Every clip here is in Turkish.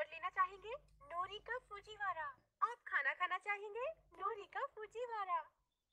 फ्लेवर लेना चाहेंगे नोरी का फूजीवारा आप खाना खाना चाहेंगे नोरी का फूजीवारा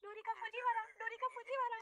नोरी का फूजीवारा नोरी का फूजीवारा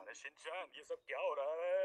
अरे शिनचैन ये सब क्या हो रहा है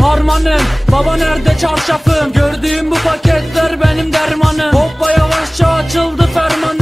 Harmanım baba nerede çarşafım Gördüğüm bu paketler benim dermanım Hoppa yavaşça açıldı fermanım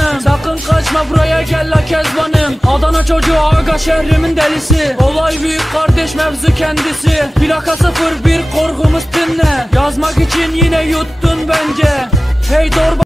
Kaçma buraya gel la kezbanım. Adana çocuğu aga şehrimin delisi. Olay büyük kardeş mevzu kendisi. Plaka 01 korkumuz dinle. Yazmak için yine yuttun bence. Hey torba